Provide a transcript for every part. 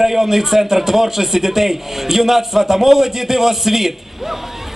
Районний центр творчості дітей, юнацтва та молоді Дивосвіт.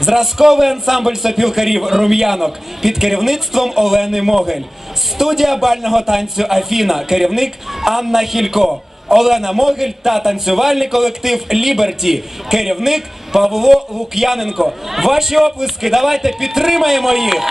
Зразковий ансамбль сопілкарів Рум'янок під керівництвом Олени Могель. Студія бального танцю Афіна, керівник Анна Хілько. Олена Могель та танцювальний колектив Ліберті, керівник Павло Лук'яненко. Ваші оплески, давайте підтримаємо їх.